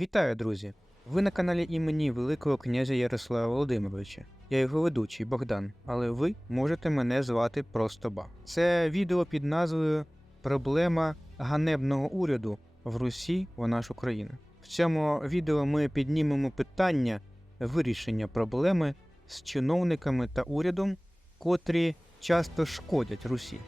Вітаю, друзі! Ви на каналі імені Великого князя Ярослава Володимировича. Я його ведучий Богдан, але ви можете мене звати просто Ба. Це відео під назвою Проблема ганебного уряду в Русі, вона ж Україна. В цьому відео ми піднімемо питання вирішення проблеми з чиновниками та урядом, котрі часто шкодять Русі.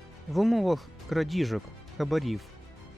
В умовах крадіжок, хабарів,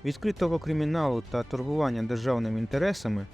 відкритого криміналу та торгування державними інтересами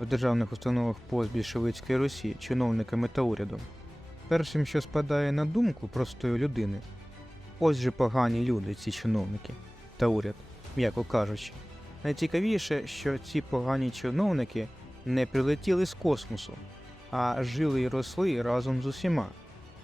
в державних установах постбільшовицької Русі чиновниками та урядом. Першим, що спадає на думку простої людини, ось же погані люди, ці чиновники та уряд, м'яко кажучи. Найцікавіше, що ці погані чиновники не прилетіли з космосу, а жили і росли разом з усіма,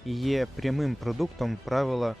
і є прямим продуктом правила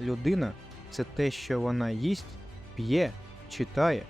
людина це те, що вона їсть, п'є, читає,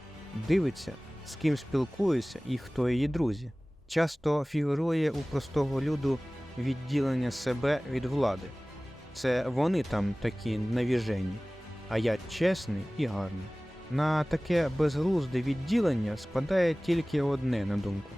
дивиться, з ким спілкується і хто її друзі. Часто фігурує у простого люду відділення себе від влади. Це вони там такі навіжені, а я чесний і гарний. На таке безглузде відділення спадає тільки одне на думку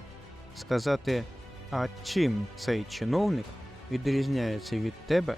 сказати, а чим цей чиновник відрізняється від тебе,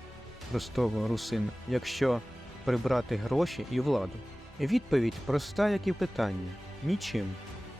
простого русина, якщо прибрати гроші і владу? Відповідь проста, як і питання нічим,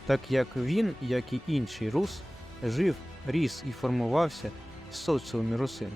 так як він, як і інший рус, жив, ріс і формувався в соціумі русин.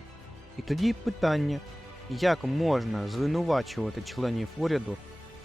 І тоді питання, як можна звинувачувати членів уряду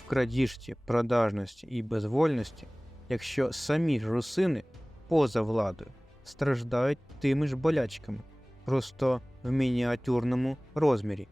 в крадіжці, продажності і безвольності, якщо самі ж русини поза владою страждають тими ж болячками, просто в мініатюрному розмірі.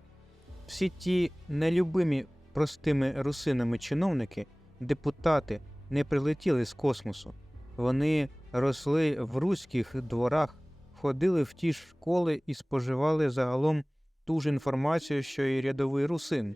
Всі ті нелюбимі простими русинами чиновники, депутати не прилетіли з космосу. Вони росли в руських дворах, ходили в ті ж школи і споживали загалом ту ж інформацію, що і рядовий русин.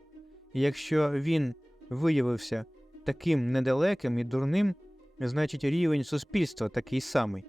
Якщо він виявився таким недалеким і дурним, значить рівень суспільства такий самий.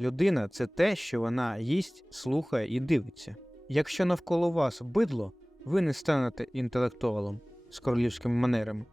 Людина це те, що вона їсть, слухає і дивиться. Якщо навколо вас бидло, ви не станете інтелектуалом з королівськими манерами.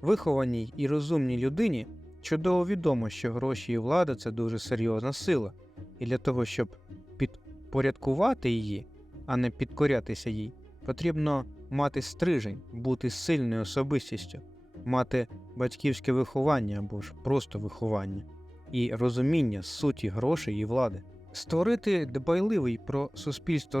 Вихованій і розумній людині чудово відомо, що гроші і влада це дуже серйозна сила, і для того, щоб підпорядкувати її, а не підкорятися їй, потрібно мати стрижень, бути сильною особистістю, мати батьківське виховання або ж просто виховання і розуміння суті грошей і влади. Створити дбайливий про суспільство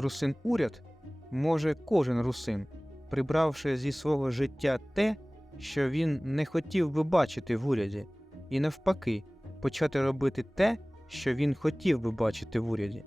русин уряд може кожен русин, прибравши зі свого життя те, що він не хотів би бачити в уряді, і навпаки, почати робити те, що він хотів би бачити в уряді.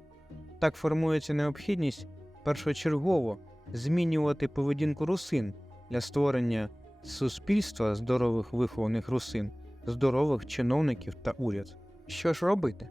Так формується необхідність першочергово змінювати поведінку русин для створення суспільства здорових вихованих русин, здорових чиновників та уряд. Що ж робити?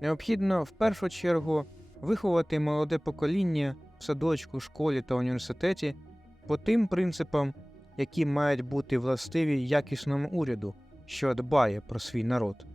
Необхідно в першу чергу виховати молоде покоління в садочку, школі та університеті по тим принципам, які мають бути властиві якісному уряду, що дбає про свій народ.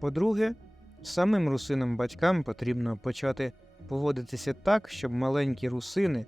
По-друге, самим русинам батькам потрібно почати поводитися так, щоб маленькі русини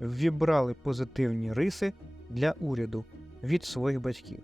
ввібрали позитивні риси для уряду від своїх батьків.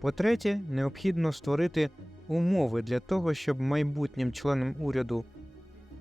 По-третє, необхідно створити умови для того, щоб майбутнім членам уряду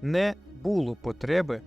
не було потреби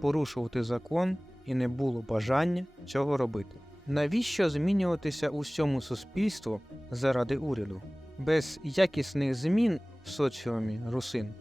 порушувати закон і не було бажання цього робити. Навіщо змінюватися усьому суспільству заради уряду? Без якісних змін в соціумі русин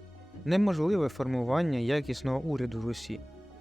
неможливе формування якісного уряду в Русі,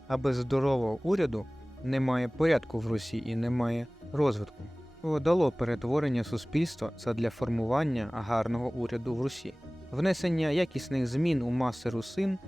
а без здорового уряду немає порядку в Русі і немає розвитку. Дало перетворення суспільства задля формування гарного уряду в Русі, внесення якісних змін у маси русин,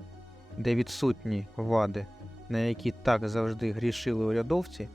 де відсутні вади, на які так завжди грішили урядовці,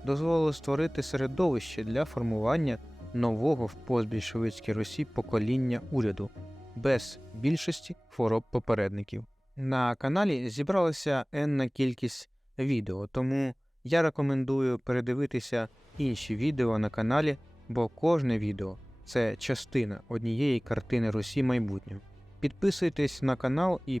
дозволило створити середовище для формування нового в постбільшовицькій Русі покоління уряду без більшості хвороб попередників. На каналі зібралася енна кількість відео, тому я рекомендую передивитися інші відео на каналі, бо кожне відео це частина однієї картини Русі майбутнього. Підписуйтесь на канал і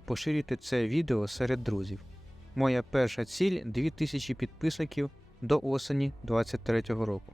поширюйте це відео серед друзів. Моя перша ціль 2000 підписників до осені 2023 року.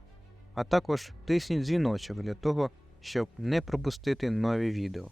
А також тисніть дзвіночок для того, щоб не пропустити нові відео.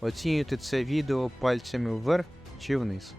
оцінюйте це відео пальцями вверх чи вниз,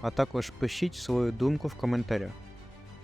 а також пишіть свою думку в коментарях.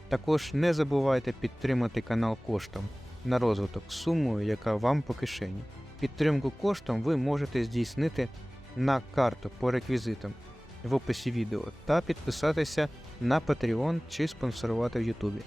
Також не забувайте підтримати канал коштом на розвиток сумою, яка вам по кишені. Підтримку коштом ви можете здійснити на карту по реквізитам в описі відео та підписатися на Patreon чи спонсорувати в Ютубі.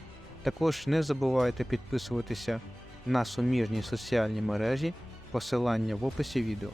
Також не забувайте підписуватися на суміжні соціальні мережі, посилання в описі відео.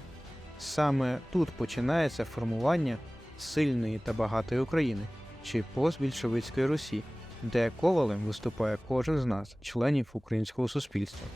Саме тут починається формування сильної та багатої України чи постбільшовицької Русі, де ковалем виступає кожен з нас, членів українського суспільства.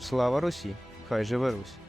Слава Русі! Хай живе Русь!